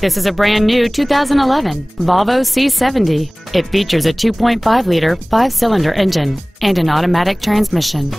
This is a brand new 2011 Volvo C70. It features a 2.5-liter five-cylinder engine and an automatic transmission.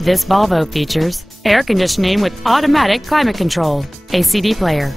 This Volvo features air conditioning with automatic climate control, a CD player,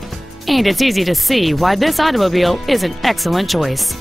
and it's easy to see why this automobile is an excellent choice.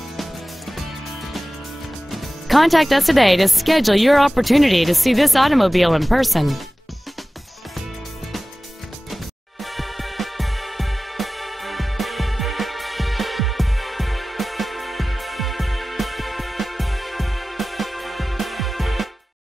Contact us today to schedule your opportunity to see this automobile in person.